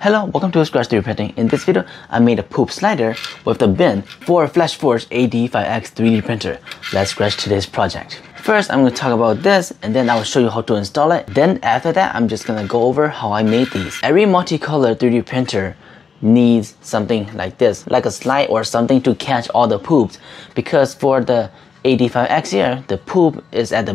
Hello, welcome to Scratch 3D Printing. In this video, I made a poop slider with the bin for a FlashForge AD5X 3D printer. Let's scratch today's project. First, I'm going to talk about this and then I will show you how to install it. Then after that, I'm just going to go over how I made these. Every multicolor 3D printer needs something like this, like a slide or something to catch all the poops. Because for the AD5X here, the poop is at the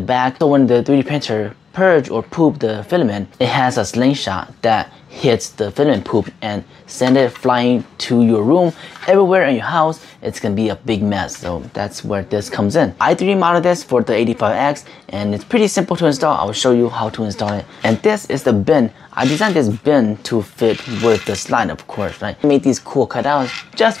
back. So when the 3D printer purge or poop the filament, it has a slingshot that hits the filament poop and send it flying to your room. Everywhere in your house it's gonna be a big mess. So that's where this comes in. I 3d modeled this for the AD5X and it's pretty simple to install. I will show you how to install it. And this is the bin. I designed this bin to fit with the slide of course right? I made these cool cutouts just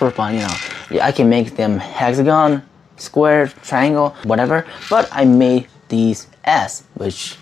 for fun you know. I can make them hexagon square triangle whatever. But i made these s which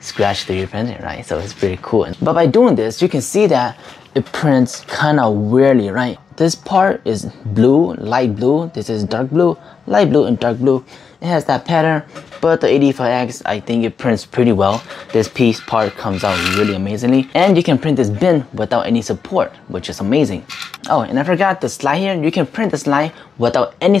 scratch 3D printing, right? So it's pretty cool. But by doing this, you can see that it prints kind of weirdly, right? This part is blue, light blue. This is dark blue, light blue, and dark blue. It has that pattern, but the AD5X, I think it prints pretty well. This piece part comes out really amazingly. And you can print this bin without any support, which is amazing. Oh, and I forgot the slide here. You can print the slide without any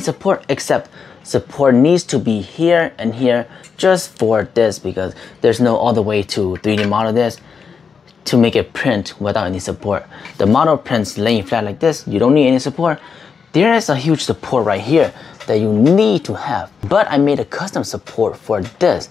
support except support needs to be here and here just for this because there's no other way to 3D model this to make it print without any support. The model prints laying flat like this, you don't need any support. There is a huge support right here that you need to have. But I made a custom support for this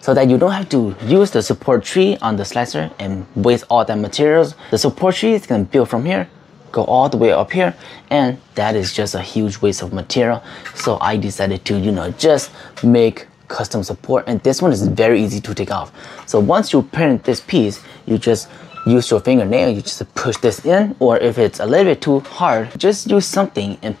so that you don't have to use the support tree on the slicer and waste all that materials. The support tree is gonna build from here go all the way up here and that is just a huge waste of material. So I decided to you know just make custom support and this one is very easy to take off. So once you print this piece you just use your fingernail you just push this in or if it's a little bit too hard just use something and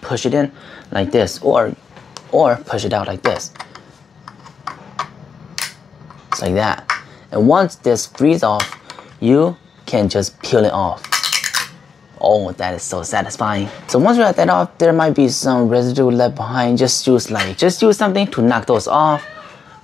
push it in like this or or push it out like this. It's like that. And once this frees off you can just peel it off Oh, that is so satisfying. So once you have that off, there might be some residue left behind. Just use like, just use something to knock those off.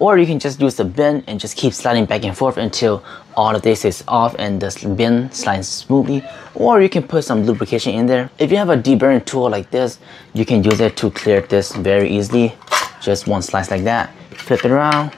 Or you can just use the bin and just keep sliding back and forth until all of this is off and the bin slides smoothly. Or you can put some lubrication in there. If you have a deburring tool like this, you can use it to clear this very easily. Just one slice like that. Flip it around,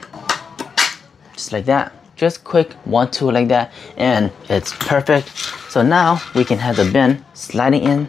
just like that. Just quick one, two like that, and it's perfect. So now we can have the bin sliding in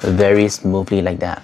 very smoothly like that.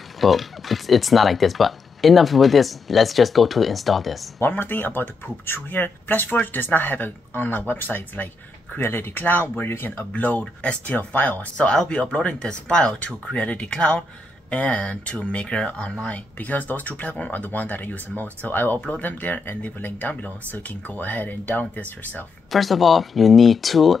Well, it's, it's not like this, but enough with this. Let's just go to install this. One more thing about the poop chute here. FlashForge does not have an online website like Creality Cloud where you can upload STL files. So I'll be uploading this file to Creality Cloud and to Maker Online because those two platforms are the ones that I use the most. So I will upload them there and leave a link down below so you can go ahead and download this yourself. First of all, you need two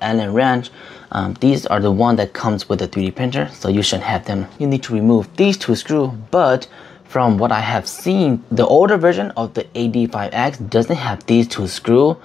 Allen wrench. Um, these are the one that comes with the 3D printer, so you should have them. You need to remove these two screws, but from what I have seen, the older version of the AD5X doesn't have these two screws.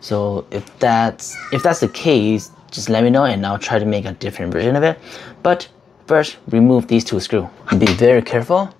So if that's if that's the case, just let me know and I'll try to make a different version of it. But First, remove these two screws. Be very careful.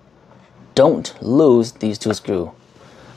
Don't lose these two screws.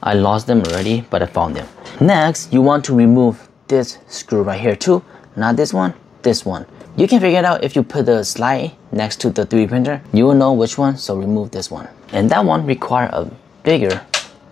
I lost them already, but I found them. Next, you want to remove this screw right here too. Not this one, this one. You can figure it out if you put the slide next to the 3D printer. You will know which one, so remove this one. And that one require a bigger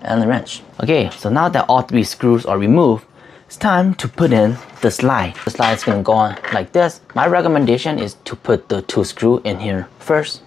Allen wrench. Okay, so now that all three screws are removed, it's time to put in the slide. The slide is gonna go on like this. My recommendation is to put the two screw in here first.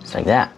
Just like that.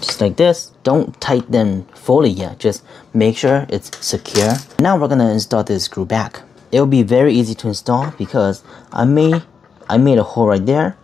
Just like this. Don't tighten them fully yet. Just make sure it's secure. Now we're gonna install this screw back. It will be very easy to install because I made I made a hole right there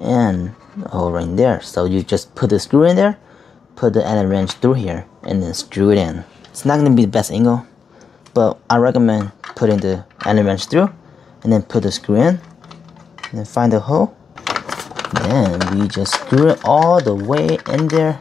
and hole right there. So you just put the screw in there, put the Allen wrench through here, and then screw it in. It's not gonna be the best angle, but I recommend putting the Allen wrench through, and then put the screw in, and then find the hole. Then we just screw it all the way in there.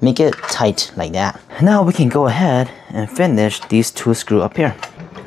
Make it tight like that. Now we can go ahead and finish these two screws up here.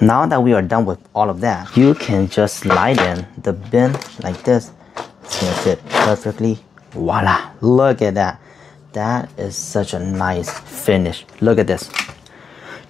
Now that we are done with all of that, you can just slide in the bin like this gonna fit perfectly. Voila, look at that. that is such a nice finish. Look at this.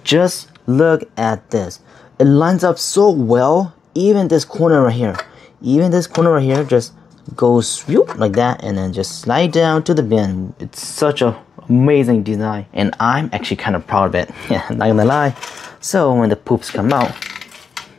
Just look at this. It lines up so well. Even this corner right here. Even this corner right here just goes whoop, like that and then just slide down to the bin. It's such a amazing design and I'm actually kind of proud of it. Yeah, not gonna lie. So when the poops come out,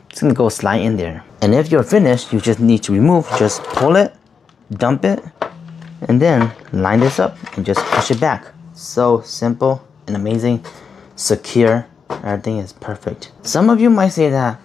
it's gonna go slide in there. And if you're finished, you just need to remove, just pull it, dump it, and then line this up and just push it back. So simple and amazing, secure, everything is perfect. Some of you might say that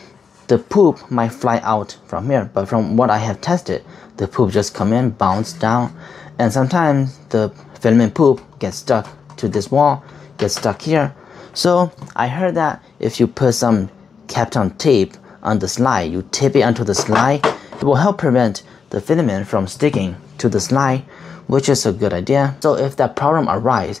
the poop might fly out from here, but from what I have tested, the poop just come in, bounce down, and sometimes the filament poop gets stuck to this wall, gets stuck here. So I heard that if you put some Kapton tape on the slide, you tape it onto the slide, it will help prevent the filament from sticking to the slide, which is a good idea. So if that problem arises,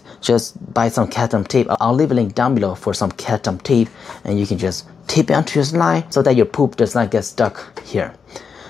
just buy some Kapton tape. I'll leave a link down below for some Kapton tape and you can just tape it onto your slide so that your poop does not get stuck here.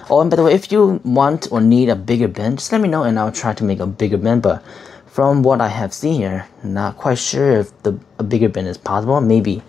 Oh, and by the way, if you want or need a bigger bin, just let me know and I'll try to make a bigger bin. But from what I have seen here, not quite sure if the a bigger bin is possible. Maybe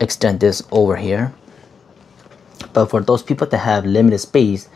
extend this over here. But for those people that have limited space,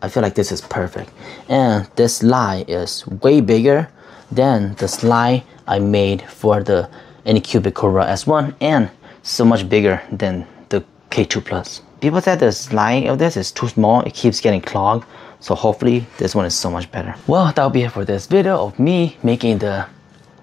I feel like this is perfect. And this slide is way bigger than the slide I made for the Anycubic Kobra S1 and so much bigger than the K2 Plus. People said the slide of this is too small, it keeps getting clogged. So hopefully this one is so much better. Well, that'll be it for this video of me making the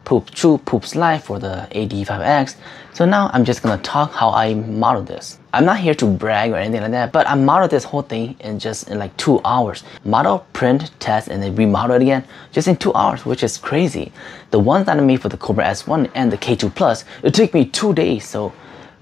poop chute poop slide for the AD5X. So now I'm just gonna talk how I model this. I'm not here to brag or anything like that, but I modeled this whole thing in just in like two hours. Model, print, test, and then remodel it again just in two hours, which is crazy. The ones that I made for the Kobra S1 and the K2 Plus, it took me two days. So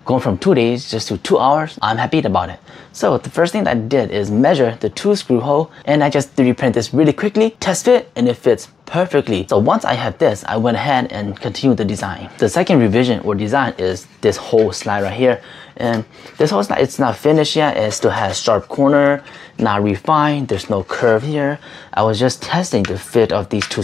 going from two days just to two hours, I'm happy about it. So the first thing that I did is measure the two screw hole and I just 3D print this really quickly, test fit, and it fits perfectly. So once I had this, I went ahead and continued the design. The second revision or design is this whole slide right here. And this whole slide, it's not finished yet. It still has sharp corner, not refined. There's no curve here. I was just testing the fit of these two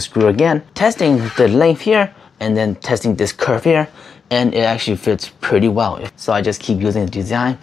screw again, testing the length here, and then testing this curve here and it actually fits pretty well. So I just keep using the design.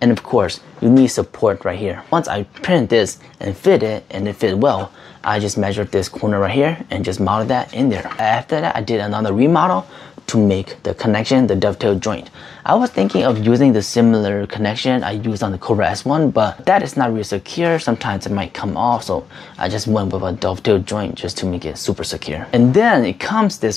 And of course, you need support right here. Once I print this and fit it and it fit well, I just measured this corner right here and just mounted that in there. After that, I did another remodel to make the connection, the dovetail joint. I was thinking of using the similar connection I used on the Kobra S1, but that is not really secure. Sometimes it might come off, so I just went with a dovetail joint just to make it super secure. And then it comes this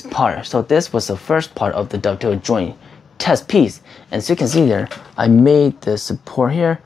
part. So this was the first part of the dovetail joint test piece. And so you can see there, I made the support here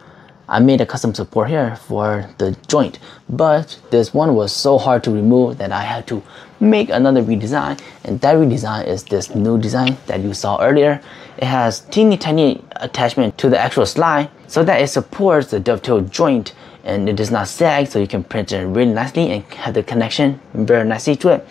I made a custom support here for the joint, but this one was so hard to remove that I had to make another redesign, and that redesign is this new design that you saw earlier. It has teeny tiny attachment to the actual slide so that it supports the dovetail joint and it does not sag so you can print it really nicely and have the connection very nicely to it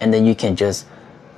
and then you can just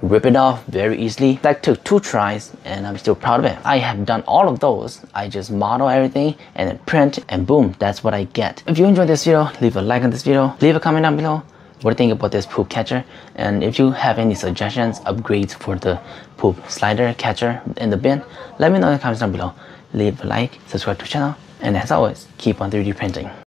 rip it off very easily. That took two tries and I'm still proud of it. I have done all of those. I just model everything and then print and boom, that's what I get. If you enjoyed this video, leave a like on this video, leave a comment down below what do you think about this poop catcher and if you have any suggestions upgrades for the poop slider catcher in the bin let me know in the comments down below leave a like subscribe to the channel and as always keep on 3d printing